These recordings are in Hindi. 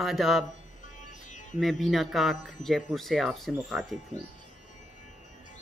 आदाब। मैं बीना काक जयपुर से आपसे मुखातिब हूँ।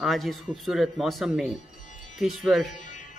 आज इस खूबसूरत मौसम में किश्वर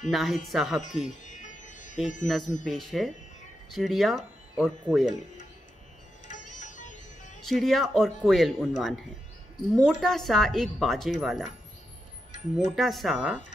नाहिद साहब की एक नज़म पेश है, चिड़िया और कोयल। चिड़िया और कोयल उनवान है। मोटा सा एक बाजे वाला, मोटा सा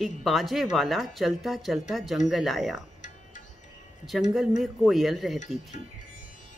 एक बाजे वाला चलता चलता जंगल आया। जंगल में कोयल रहती थी।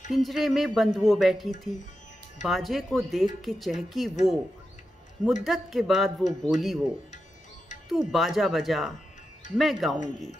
पिंजरे में बंद वो बैठी थी। बाजे को देख के चहकी वो, मुद्दत के बाद वो बोली वो, तू बाजा बजा, मैं गाऊँगी।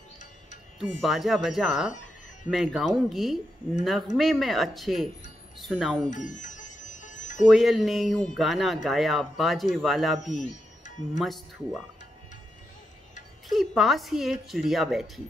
तू बाजा बजा, मैं गाऊँगी, नगमे में अच्छे सुनाऊँगी। कोयल ने यूँ गाना गाया, बाजे वाला भी मस्त हुआ। थी पास ही एक चिड़िया बैठी।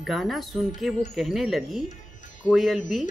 गाना सुन के वो कहने लगी, कोयल भी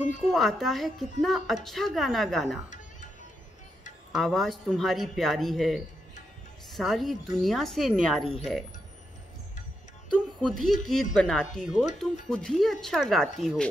तुमको आता है कितना अच्छा गाना गाना। आवाज़ तुम्हारी प्यारी है, सारी दुनिया से न्यारी है। तुम खुद ही गीत बनाती हो, तुम खुद ही अच्छा गाती हो।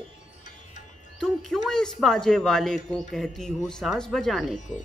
तुम क्यों इस बाजे वाले को कहती हो साज बजाने को?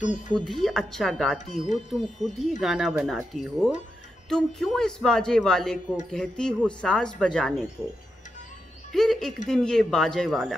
तुम खुद ही अच्छा गाती हो, तुम खुद ही गाना बनाती हो। तुम क्यों इस बाजे वाले को कहती हो साज बजाने को? फिर एक दिन ये बाजे वाला,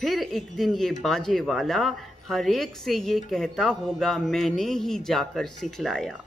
फिर एक दिन ये बाजे वाला, हर एक से ये कहता होगा, मैंने ही जाकर सिखलाया।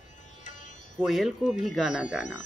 कोयल को भी गाना गाना।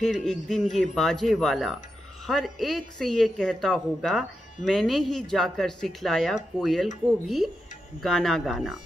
फिर एक दिन ये बाजे वाला, हर एक से ये कहता होगा, मैंने ही जाकर सिखलाया, कोयल को भी गाना गाना।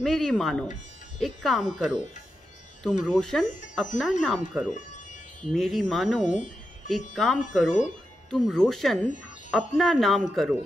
मेरी मानो, एक काम करो, तुम रोशन अपना नाम करो। मेरी मानो एक काम करो, तुम रोशन अपना नाम करो।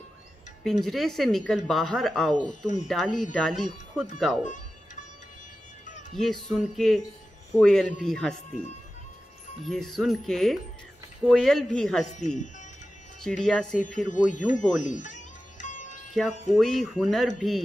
पिंजरे से निकल बाहर आओ, तुम डाली डाली खुद गाओ। ये सुन के कोयल भी हंसती। ये सुन के कोयल भी हंसती। चिड़िया से फिर वो यूँ बोली, क्या कोई हुनर भी,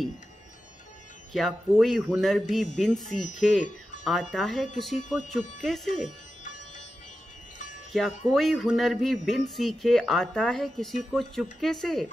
क्या कोई हुनर भी बिन सीखे आता है किसी को चुपके से? क्या कोई हुनर भी बिन सीखे आता है किसी को चुपके से?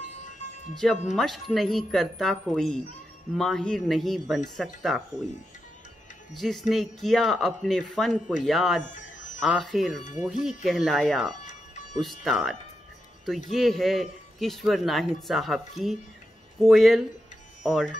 जब मश्क नहीं करता कोई, माहिर नहीं बन सकता कोई। जिसने किया अपने फ़न को याद, आखिर वही कहलाया उस्ताद। तो ये है किश्वर नाहिद साहब की कोयल और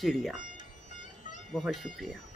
चिड़िया। बहुत शुक्रिया।